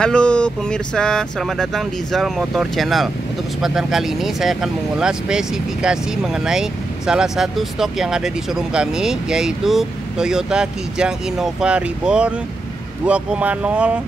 Halo pemirsa, selamat datang di Zal Motor Channel. Untuk kesempatan kali ini saya akan mengulas spesifikasi mengenai salah satu stok yang ada di showroom kami yaitu Toyota Kijang Innova Reborn 2.0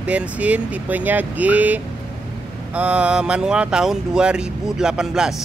bensin tipenya G uh, manual tahun 2018.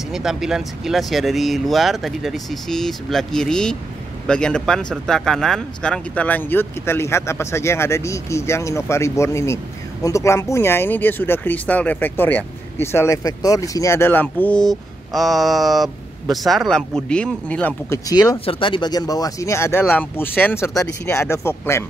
Ini tampilan sekilas ya dari luar, tadi dari sisi sebelah kiri, bagian depan serta kanan. Sekarang kita lanjut, kita lihat apa saja yang ada di Kijang Innova Reborn ini. Untuk lampunya ini dia sudah kristal reflektor ya. Kristal reflektor di sini ada lampu uh, besar, lampu dim, ini lampu kecil, serta di bagian bawah sini ada lampu sen, serta di sini ada fog lamp.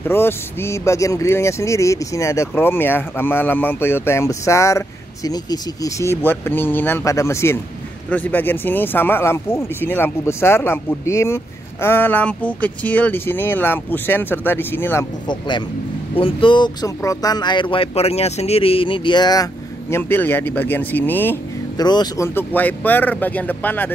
Terus di bagian grillnya sendiri di sini ada chrome ya, lambang-lambang Toyota yang besar. Sini kisi-kisi buat pendinginan pada mesin. Terus di bagian sini sama lampu, di sini lampu besar, lampu dim, uh, lampu kecil, di sini lampu sen serta di sini lampu fog lamp. Untuk semprotan air wipernya sendiri ini dia nyempil ya di bagian sini. Terus untuk wiper bagian depan ada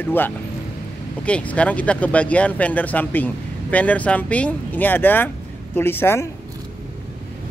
dua. Oke, sekarang kita ke bagian fender samping. Fender samping ini ada tulisan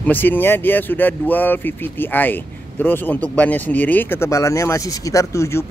mesinnya dia sudah dual VVTi. Terus untuk bannya sendiri ketebalannya masih sekitar 70%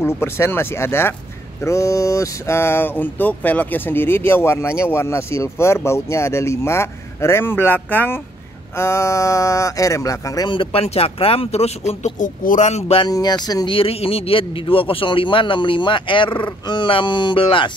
masih ada. Terus uh, untuk velgnya sendiri dia warnanya warna silver, bautnya ada 5. Rem belakang uh, eh rem belakang. Rem depan cakram terus untuk ukuran bannya sendiri ini dia di 205 65 R16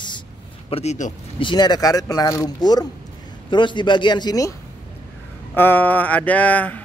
seperti itu. Di sini ada karet penahan lumpur. Terus di bagian sini uh, ada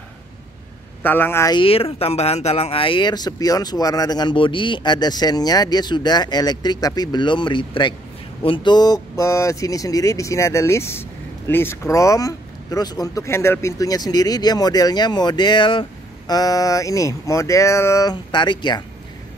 talang air tambahan talang air spion sewarna dengan body ada sennya dia sudah elektrik tapi belum retract. Untuk uh, sini sendiri di sini ada list list chrome Terus untuk handle pintunya sendiri dia modelnya model uh, ini, model tarik ya.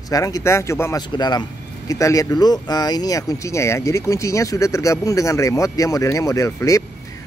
Sekarang kita coba masuk ke dalam. Kita lihat dulu uh, ini ya kuncinya ya. Jadi kuncinya sudah tergabung dengan remote, dia modelnya model flip.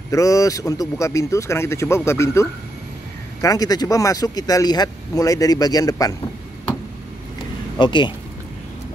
Terus untuk buka pintu, sekarang kita coba buka pintu. Sekarang kita coba masuk, kita lihat mulai dari bagian depan. Oke.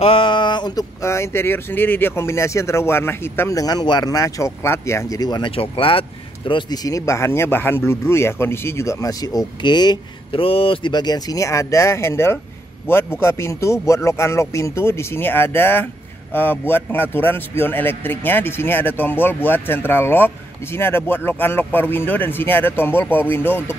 Uh, untuk uh, interior sendiri dia kombinasi antara warna hitam dengan warna coklat ya. Jadi warna coklat Terus di sini bahannya bahan bludru ya, kondisi juga masih oke. Okay. Terus di bagian sini ada handle buat buka pintu, buat lock unlock pintu. Di sini ada uh, buat pengaturan spion elektriknya. Di sini ada tombol buat central lock. Di sini ada buat lock unlock power window dan di sini ada tombol power window untuk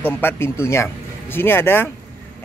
keempat pintunya. Di sini ada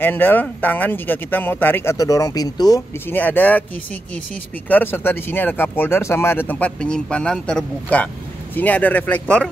handle tangan jika kita mau tarik atau dorong pintu. Di sini ada kisi-kisi speaker serta di sini ada cup holder sama ada tempat penyimpanan terbuka. Di sini ada reflektor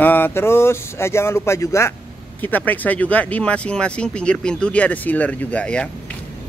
uh, terus uh, jangan lupa juga kita periksa juga di masing-masing pinggir pintu dia ada sealer juga ya.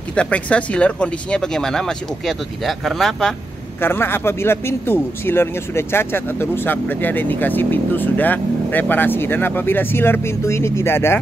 Kita periksa sealer kondisinya bagaimana masih oke okay atau tidak. Karena apa? Karena apabila pintu sealernya sudah cacat atau rusak berarti ada indikasi pintu sudah reparasi. Dan apabila sealer pintu ini tidak ada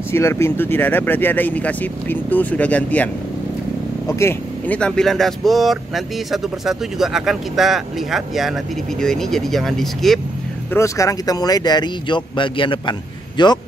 sealer pintu tidak ada berarti ada indikasi pintu sudah gantian. Oke ini tampilan dashboard. Nanti satu persatu juga akan kita lihat ya nanti di video ini. Jadi jangan di skip Terus sekarang kita mulai dari jok bagian depan. Jok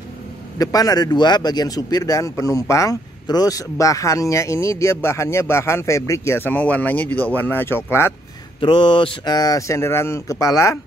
depan ada dua, bagian supir dan penumpang. Terus bahannya ini dia bahannya bahan fabric ya, sama warnanya juga warna coklat. Terus uh, senderan kepala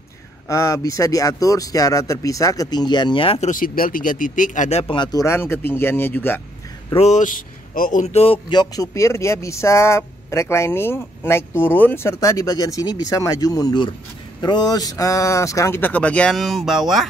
uh, bisa diatur secara terpisah ketinggiannya. Terus seatbelt tiga titik ada pengaturan ketinggiannya juga. Terus uh, untuk jok supir dia bisa reclining, naik turun serta di bagian sini bisa maju mundur. Terus uh, sekarang kita ke bagian bawah.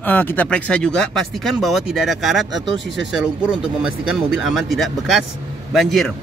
Uh, Kita periksa juga. Pastikan bahwa tidak ada karat atau sisa selumpur Untuk memastikan mobil aman tidak bekas banjir.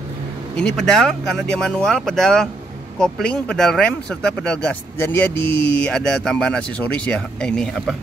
Ini pedal karena dia manual Pedal kopling, pedal rem, serta pedal gas. Dan dia di ada tambahan aksesoris ya eh, Ini apa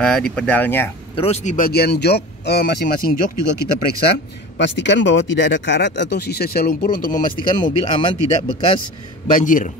uh, di pedalnya. Terus di bagian jok masing-masing uh, jok juga kita periksa. Pastikan bahwa tidak ada karat atau sisa selumpur Untuk memastikan mobil aman tidak bekas banjir.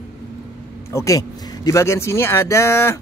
Oke di bagian sini ada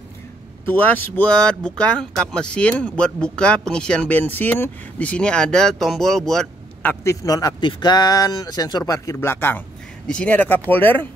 tuas buat buka kap mesin, buat buka pengisian bensin. Di sini ada tombol buat aktif nonaktifkan sensor parkir belakang. Di sini ada cup holder.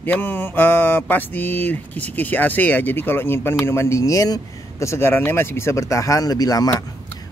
Dia uh, pas di kisi-kisi AC ya. Jadi kalau nyimpan minuman dingin, kesegarannya masih bisa bertahan lebih lama.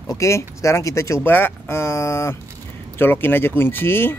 Oke, sekarang kita coba uh, colokin aja kunci.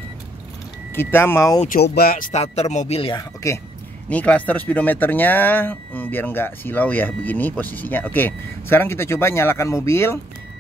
Kita mau coba starter mobil ya. Oke. Ini cluster speedometernya hmm, biar nggak silau ya begini posisinya. Oke, sekarang kita coba nyalakan mobil.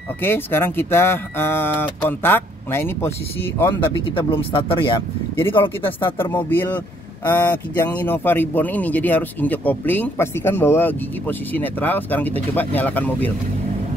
Oke, sekarang kita uh, kontak. Nah, ini posisi on tapi kita belum starter ya. Jadi kalau kita starter mobil uh, Kijang Innova Reborn ini jadi harus injek kopling, pastikan bahwa gigi posisi netral. Sekarang kita coba nyalakan mobil.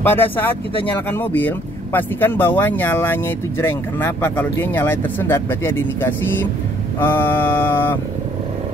Pada saat kita nyalakan mobil, pastikan bahwa nyalanya itu jreng. Kenapa? Kalau dia nyala tersendat berarti ada indikasi uh,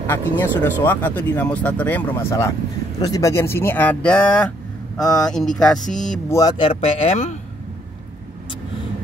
akinya sudah soak atau dinamo starternya yang bermasalah. Terus di bagian sini ada uh, indikasi buat RPM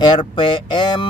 RPM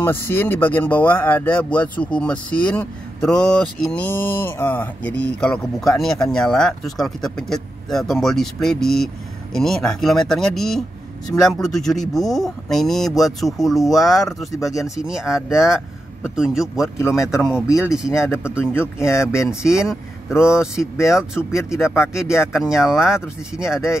mesin di bagian bawah ada buat suhu mesin. Terus ini uh, jadi kalau kebuka nih akan nyala. Terus kalau kita pencet uh, tombol display di ini nah kilometernya di 97.000 nah ini buat suhu luar. Terus di bagian sini ada petunjuk buat kilometer mobil di sini ada petunjuk ya, bensin Terus seat belt supir tidak pakai dia akan nyala. Terus di sini ada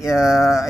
ya,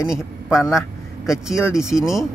ini panah kecil di sini.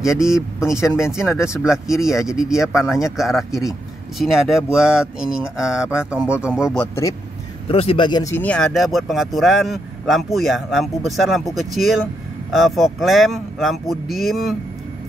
Jadi pengisian bensin ada sebelah kiri ya. Jadi dia panahnya ke arah kiri. Di sini ada buat ini uh, apa tombol-tombol buat trip. Terus di bagian sini ada buat pengaturan lampu ya, lampu besar, lampu kecil, uh, fog lamp, lampu dim,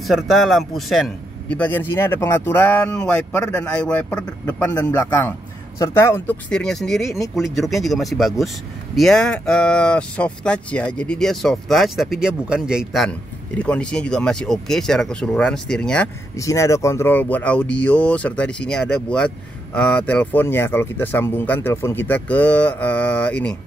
serta lampu sen. Di bagian sini ada pengaturan wiper dan air wiper depan dan belakang. Serta untuk setirnya sendiri ini kulit jeruknya juga masih bagus. Dia uh, soft touch ya. Jadi dia soft touch tapi dia bukan jahitan. Jadi kondisinya juga masih oke okay secara keseluruhan setirnya. Di sini ada kontrol buat audio serta di sini ada buat uh, teleponnya. Kalau kita sambungkan telepon kita ke uh, ini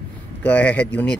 ke head unit.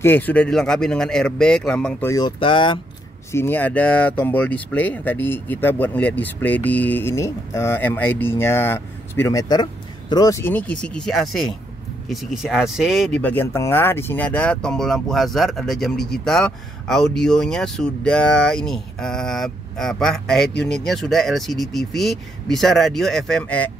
Oke okay, sudah dilengkapi dengan airbag lambang Toyota sini ada tombol display tadi kita buat ngeliat display di ini uh, MID nya speedometer Terus ini kisi-kisi AC. Kisi-kisi AC di bagian tengah di sini ada tombol lampu hazard, ada jam digital, audionya sudah ini uh, apa head unitnya sudah LCD TV, bisa radio FM eh,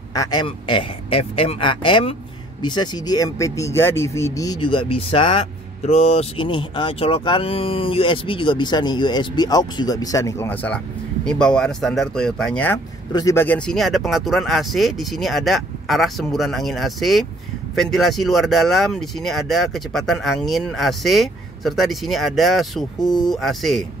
AM eh FM AM, bisa CD MP3, DVD juga bisa. Terus ini uh, colokan USB juga bisa nih, USB aux juga bisa nih kalau nggak salah. Ini bawaan standar Toyotanya. Terus di bagian sini ada pengaturan AC, di sini ada arah semburan angin AC, ventilasi luar dalam, di sini ada kecepatan angin AC, serta di sini ada suhu AC.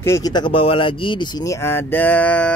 Oke, kita ke bawah lagi. Di sini ada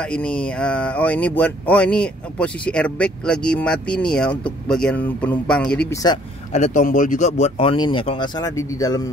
ini uh, oh ini buat oh ini posisi airbag lagi mati nih ya untuk bagian penumpang. Jadi bisa ada tombol juga buat onin ya. Kalau nggak salah di di dalam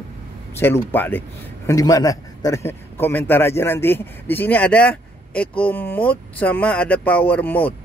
saya lupa deh di mana komentar aja nanti di sini ada eco mode sama ada power mode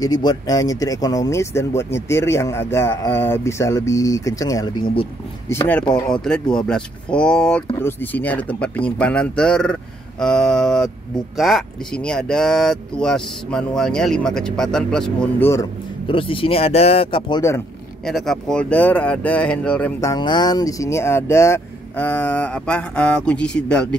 jadi buat uh, nyetir ekonomis dan buat nyetir yang agak uh, bisa lebih kenceng ya lebih ngebut. Di sini ada power outlet 12 volt terus di sini ada tempat penyimpanan ter uh, buka. Di sini ada tuas manualnya 5 kecepatan plus mundur. Terus di sini ada cup holder. Ini ada cup holder ada handle rem tangan di sini ada uh, apa uh, kunci seat belt. Di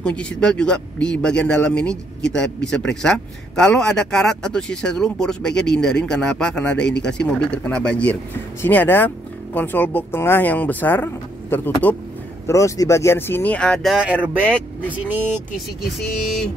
kunci seat belt juga di bagian dalam ini kita bisa periksa. Kalau ada karat atau sisa lumpur sebaiknya dihindarin karena apa? Karena ada indikasi mobil terkena banjir. Sini ada konsol box tengah yang besar tertutup. Terus di bagian sini ada airbag, di sini kisi-kisi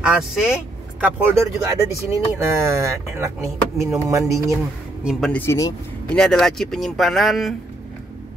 AC, cup holder juga ada di sini nih. Nah, enak nih minuman dingin nyimpan di sini. Ini ada laci penyimpanan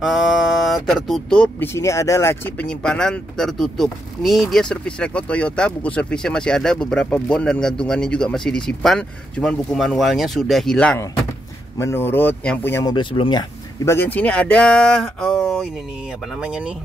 uh, tertutup. Di sini ada laci penyimpanan tertutup. Ini dia service record Toyota, buku servisnya masih ada, beberapa bon dan gantungannya juga masih disimpan. Cuman buku manualnya sudah hilang menurut yang punya mobil sebelumnya. Di bagian sini ada oh ini nih apa namanya nih?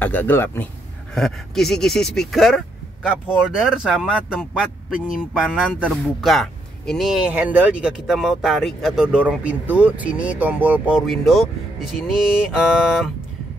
Agak gelap nih. Kisi-kisi speaker, cup holder sama tempat penyimpanan terbuka ini handle jika kita mau tarik atau dorong pintu sini tombol power window. Di sini uh,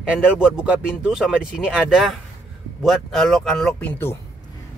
handle buat buka pintu sama di sini ada buat uh, lock unlock pintu.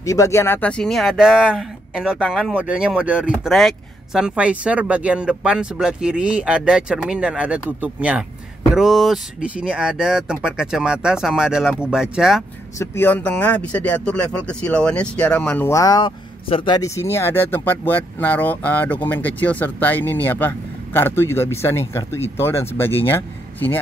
Di bagian atas ini ada handle tangan modelnya model retract sun visor bagian depan sebelah kiri ada cermin dan ada tutupnya. Terus di sini ada tempat kacamata sama ada lampu baca. Spion tengah bisa diatur level kesilauannya secara manual serta di sini ada tempat buat naruh uh, dokumen kecil serta ini nih apa kartu juga bisa nih kartu e-tol dan sebagainya. Sini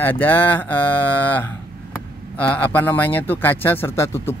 ada uh, uh, apa namanya tuh kaca serta tutup.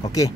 Oke.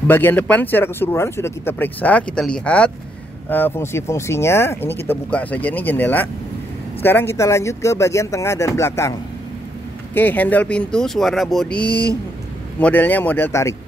Bagian depan secara keseluruhan sudah kita periksa kita lihat uh, fungsi-fungsinya. Ini kita buka saja nih jendela. Sekarang kita lanjut ke bagian tengah dan belakang. Oke handle pintu warna body modelnya model tarik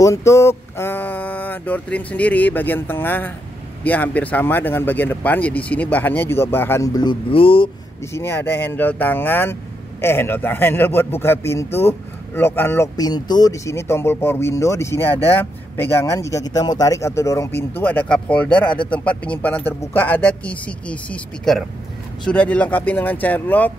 untuk uh, door trim sendiri bagian tengah dia hampir sama dengan bagian depan. Jadi sini bahannya juga bahan blue blue di sini ada handle tangan. Eh handle tangan handle buat buka pintu. Lock unlock pintu. Di sini tombol power window. Di sini ada pegangan. Jika kita mau tarik atau dorong pintu ada cup holder ada tempat penyimpanan terbuka ada kisi-kisi speaker. Sudah dilengkapi dengan child lock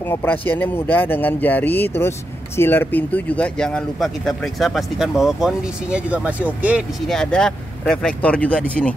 pengoperasiannya mudah dengan jari. Terus sealer pintu juga jangan lupa kita periksa pastikan bahwa kondisinya juga masih oke okay. di sini ada reflektor juga di sini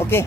oke okay.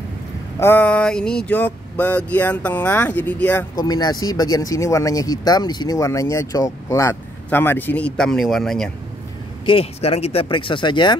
uh, eh, ini jok bagian tengah jadi dia kombinasi bagian sini warnanya hitam di sini warnanya coklat sama di sini hitam nih warnanya oke okay, sekarang kita periksa saja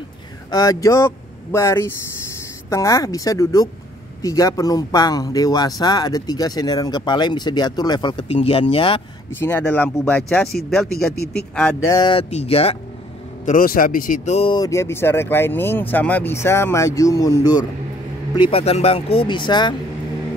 uh, jok baris tengah bisa duduk tiga penumpang dewasa ada tiga senderan kepala yang bisa diatur level ketinggiannya. Di sini ada lampu baca seatbelt tiga titik ada tiga. Terus habis itu dia bisa reclining sama bisa maju mundur. Pelipatan bangku bisa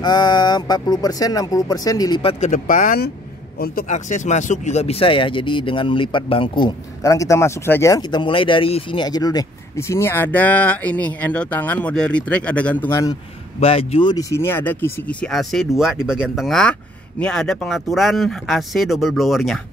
uh, 40% 60% dilipat ke depan. Untuk akses masuk juga bisa ya jadi dengan melipat bangku. Sekarang kita masuk saja kita mulai dari sini aja dulu deh. Di sini ada ini handle tangan model retract ada gantungan baju di sini ada kisi-kisi AC 2 di bagian tengah. Ini ada pengaturan AC double blowernya.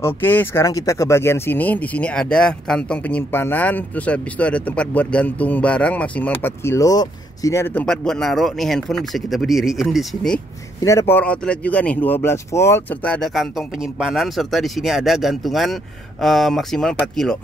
Oke sekarang kita ke bagian sini. Di sini ada kantong penyimpanan. Terus habis itu ada tempat buat gantung barang maksimal 4 kilo. Sini ada tempat buat naruh. Nih handphone bisa kita berdiriin di sini. Ini ada power outlet juga nih 12 volt serta ada kantong penyimpanan serta di sini ada gantungan uh, maksimal 4 kilo.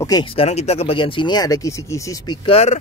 Oke sekarang kita ke bagian sini. Ada kisi-kisi speaker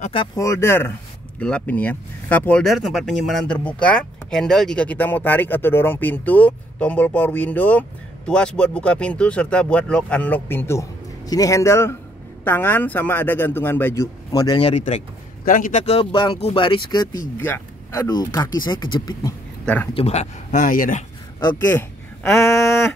cup holder gelap ini ya. Cup holder tempat penyimpanan terbuka handle jika kita mau tarik atau dorong pintu tombol power window tuas buat buka pintu serta buat lock unlock pintu. Sini handle tangan sama ada gantungan baju. Modelnya retract. Sekarang kita ke bangku baris ketiga. Aduh kaki saya kejepit nih. Ntar coba. Ah ya dah. Oke. Uh,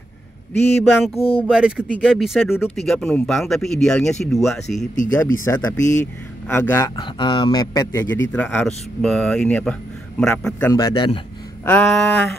di bangku baris ketiga bisa duduk tiga penumpang tapi idealnya sih dua sih. Tiga bisa tapi agak uh, mepet ya jadi harus uh, ini apa merapatkan badan uh,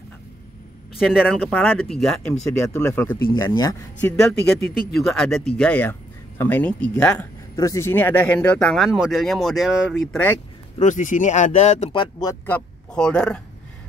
senderan kepala ada tiga yang bisa diatur level ketinggiannya seatbelt tiga titik juga ada tiga ya sama ini tiga terus di sini ada handle tangan modelnya model retract terus di sini ada tempat buat cup holder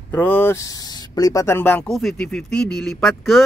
terus pelipatan bangku 50-50 dilipat ke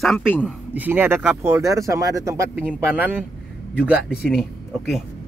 samping. Di sini ada cup holder sama ada tempat penyimpanan juga di sini. Oke. Okay.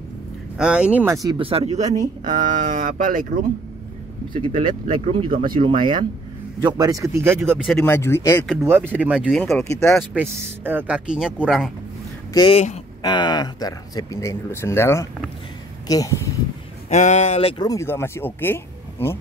Uh, ini masih besar juga nih uh, apa legroom. Bisa kita lihat legroom juga masih lumayan. Jok baris ketiga juga bisa dimajuin eh kedua bisa dimajuin kalau kita space uh, kakinya kurang. Oke. Okay. Uh, ntar saya pindahin dulu sendal. Oke. Okay. Uh, legroom juga masih oke. Okay. Nih.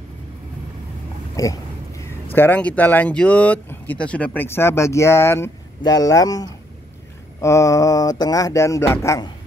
Okay. Sekarang kita lanjut, kita sudah periksa bagian dalam uh, tengah dan belakang.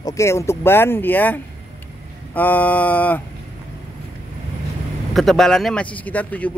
Oke, untuk ban dia uh, ketebalannya masih sekitar 70%,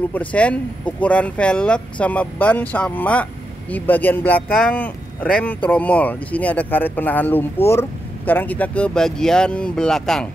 ukuran velg sama ban sama di bagian belakang rem tromol. Di sini ada karet penahan lumpur. Sekarang kita ke bagian belakang.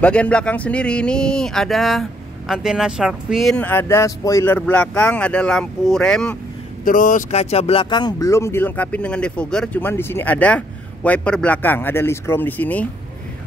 Bagian belakang sendiri ini ada antena shark fin, ada spoiler belakang, ada lampu rem, terus kaca belakang belum dilengkapi dengan defogger, cuman di sini ada wiper belakang, ada list chrome di sini.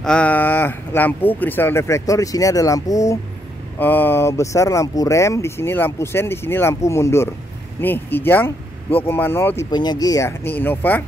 Uh, lampu kristal reflektor di sini ada lampu uh, besar lampu rem, di sini lampu sen, di sini lampu mundur. Nih Kijang 2,0 tipenya G ya. Nih Innova.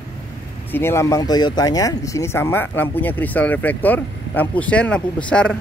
Sini lambang Toyotanya, di sini sama lampunya kristal reflektor, lampu sen, lampu besar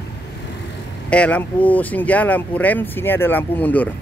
eh lampu senja, lampu rem, sini ada lampu mundur.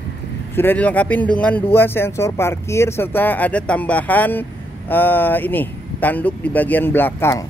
Sudah dilengkapi dengan dua sensor parkir serta ada tambahan uh, ini tanduk di bagian belakang.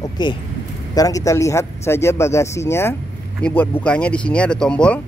Oke. Sekarang kita lihat saja bagasinya. Ini buat bukanya di sini ada tombol.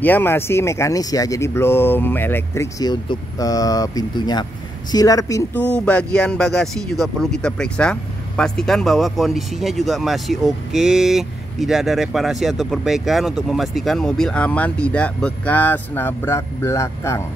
Dia masih mekanis ya, jadi belum elektrik sih untuk uh, pintunya. Silar pintu bagian bagasi juga perlu kita periksa. Pastikan bahwa kondisinya juga masih oke. Tidak ada reparasi atau perbaikan untuk memastikan mobil aman tidak bekas nabrak belakang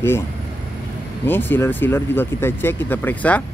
oke ini sealer-sealer juga kita cek kita periksa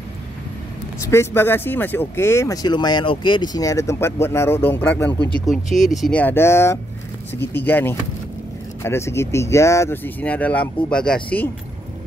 space bagasi masih oke okay, masih lumayan oke okay. di sini ada tempat buat naruh dongkrak dan kunci-kunci di sini ada segitiga nih ada segitiga terus di sini ada lampu bagasi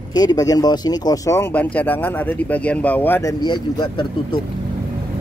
Oke, di bagian bawah sini kosong, ban cadangan ada di bagian bawah dan dia juga tertutup.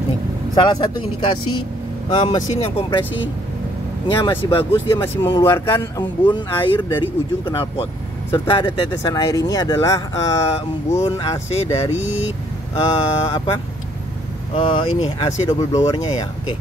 Nih, salah satu indikasi uh, mesin yang kompresinya masih bagus, dia masih mengeluarkan embun air dari ujung knalpot. Serta ada tetesan air ini adalah uh, embun AC dari uh, apa? Uh, ini AC double blowernya ya. Oke.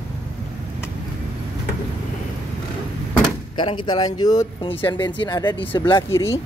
Sekarang kita lanjut, pengisian bensin ada di sebelah kiri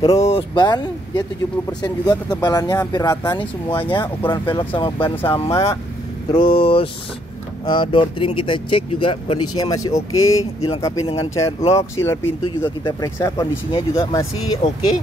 Terus ban dia 70% juga ketebalannya hampir rata nih semuanya. Ukuran velg sama ban sama. Terus uh, door trim kita cek juga kondisinya masih oke. Okay. Dilengkapi dengan child lock, sealer pintu juga kita periksa kondisinya juga masih oke. Okay.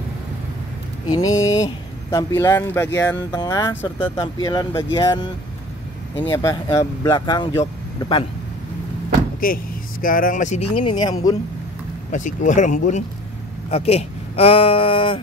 Ini tampilan bagian tengah serta tampilan bagian ini apa uh, belakang jok depan. Oke, sekarang masih dingin ini embun. Masih keluar embun. Oke. Uh,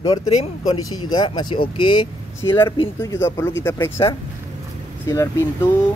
door trim kondisi juga masih oke okay. sealer pintu juga perlu kita periksa sealer pintu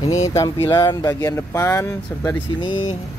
ini tampilan bagian depan serta di sini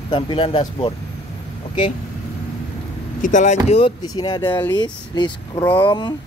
tampilan dashboard oke okay. Kita lanjut di sini ada list list chrome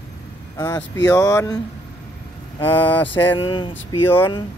uh, spion uh, sen spion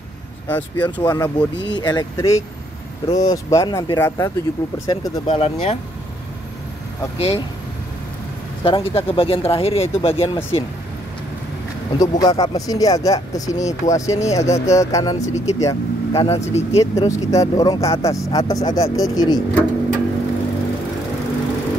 uh, spion warna body elektrik terus ban hampir rata 70% ketebalannya Oke. Sekarang kita ke bagian terakhir yaitu bagian mesin. Untuk buka kap mesin dia agak ke sini tuasnya nih agak ke kanan sedikit ya. Kanan sedikit terus kita dorong ke atas. Atas agak ke kiri.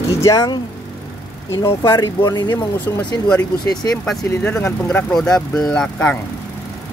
Kijang Innova Ribbon ini mengusung mesin 2000 cc 4 silinder dengan penggerak roda belakang.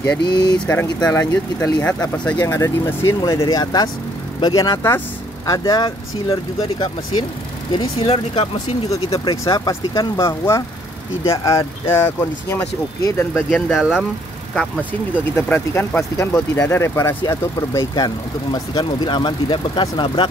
Jadi sekarang kita lanjut kita lihat apa saja yang ada di mesin mulai dari atas. Bagian atas ada sealer juga di kap mesin jadi sealer di kap mesin juga kita periksa, pastikan bahwa tidak ada kondisinya masih oke okay, dan bagian dalam kap mesin juga kita perhatikan, pastikan bahwa tidak ada reparasi atau perbaikan untuk memastikan mobil aman tidak bekas nabrak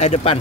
eh, depan.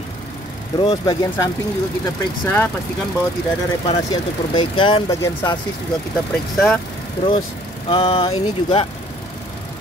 Terus bagian samping juga kita periksa, pastikan bahwa tidak ada reparasi atau perbaikan. Bagian sasis juga kita periksa. Terus uh, ini juga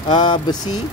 uh, besi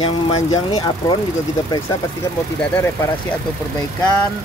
yang memanjang nih apron juga kita periksa, pastikan bahwa tidak ada reparasi atau perbaikan.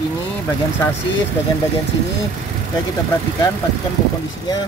Ini bagian sasis bagian-bagian sini. Saya kita perhatikan pastikan bahwa kondisinya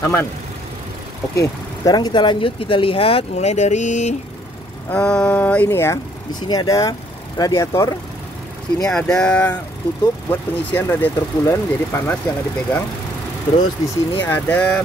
aman. Oke sekarang kita lanjut kita lihat mulai dari uh, ini ya. Di sini ada radiator sini ada tutup buat pengisian radiator coolant jadi panas jangan dipegang. Terus di sini ada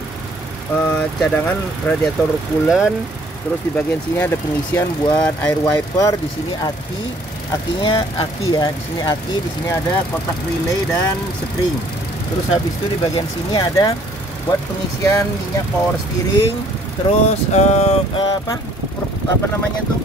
uh, cadangan radiator coolant. Terus di bagian sini ada pengisian buat air wiper. Di sini aki akinya aki ya. Di sini aki di sini ada kotak relay dan string terus habis itu di bagian sini ada buat pengisian minyak power steering. Terus uh, uh, apa apa namanya tuh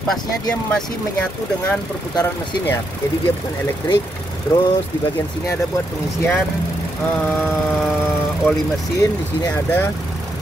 kipasnya dia masih menyatu dengan perputaran mesin ya. Jadi dia bukan elektrik. Terus di bagian sini ada buat pengisian uh, oli mesin. Di sini ada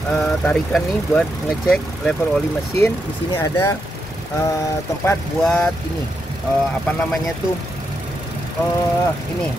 uh, tarikan nih buat ngecek level oli mesin. Di sini ada uh, tempat buat ini uh, apa namanya tuh uh, ini.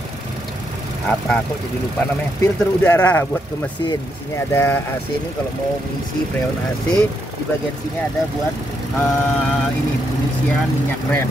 Apa? Kok jadi lupa namanya? Filter udara buat ke mesin. Di sini ada AC ini kalau mau mengisi freon AC di bagian sini ada buat uh, ini pengisian minyak rem.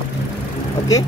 Oke? Okay?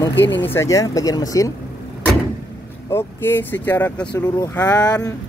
mungkin ini saja bagian mesin. Oke okay, secara keseluruhan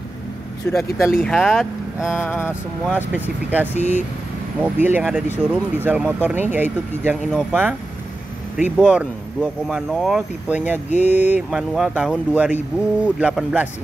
sudah kita lihat uh, semua spesifikasi mobil yang ada di showroom diesel motor nih yaitu Kijang Innova Reborn 2.0 tipenya G manual tahun 2018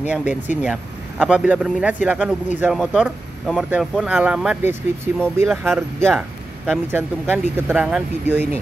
ini yang bensin ya. Apabila berminat silahkan hubungi Zal Motor nomor telepon alamat deskripsi mobil harga kami cantumkan di keterangan video ini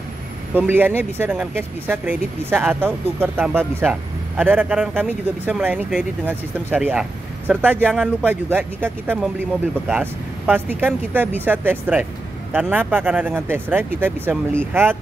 pembeliannya bisa dengan cash bisa kredit bisa atau tuker tambah bisa ada rekan kami juga bisa melayani kredit dengan sistem syariah serta jangan lupa juga jika kita membeli mobil bekas pastikan kita bisa test drive. Karena apa? Karena dengan test drive kita bisa melihat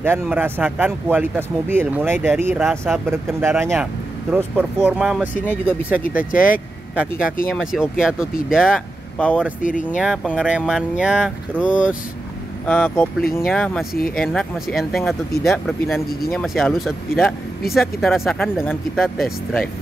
dan merasakan kualitas mobil mulai dari rasa berkendaranya. Terus performa mesinnya juga bisa kita cek, kaki-kakinya masih oke okay atau tidak, power steeringnya, pengeremannya, terus uh, koplingnya masih enak, masih enteng atau tidak, perpindahan giginya masih halus atau tidak, bisa kita rasakan dengan kita test drive.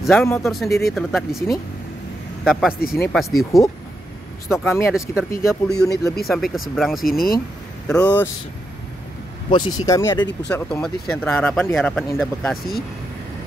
Zal motor sendiri terletak di sini. Kita pas di sini pas di hook Stok kami ada sekitar 30 unit lebih sampai ke seberang sini. Terus Posisi kami ada di pusat otomotif Sentra Harapan di Harapan Indah Bekasi.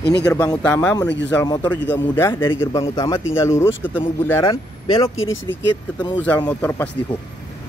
Ini gerbang utama menuju Zal Motor juga mudah. Dari gerbang utama tinggal lurus ketemu bundaran, belok kiri sedikit ketemu Zal Motor pas di hook.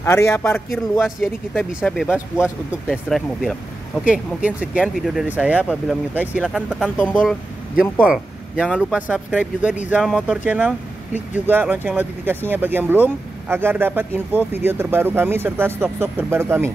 Area parkir luas jadi kita bisa bebas puas untuk test drive mobil. Oke, mungkin sekian video dari saya. Apabila menyukai silahkan tekan tombol jempol. Jangan lupa subscribe juga di Zal Motor Channel. Klik juga lonceng notifikasinya bagi yang belum agar dapat info video terbaru kami serta stok-stok terbaru kami.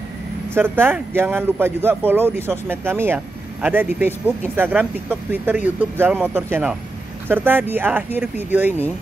Serta jangan lupa juga follow di sosmed kami ya. Ada di Facebook, Instagram, TikTok, Twitter, YouTube Zal Motor Channel. Serta di akhir video ini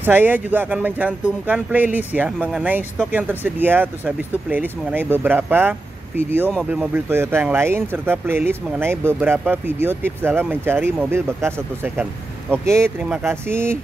saya juga akan mencantumkan playlist ya mengenai stok yang tersedia terus habis itu playlist mengenai beberapa video mobil-mobil Toyota yang lain serta playlist mengenai beberapa video tips dalam mencari mobil bekas atau second. Oke, terima kasih.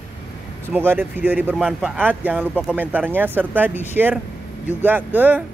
Semoga video ini bermanfaat. Jangan lupa komentarnya serta di-share juga ke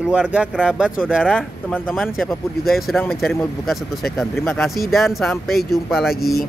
keluarga, kerabat, saudara, teman-teman, siapa pun juga yang sedang mencari mobil bekas atau second. Terima kasih dan sampai jumpa lagi.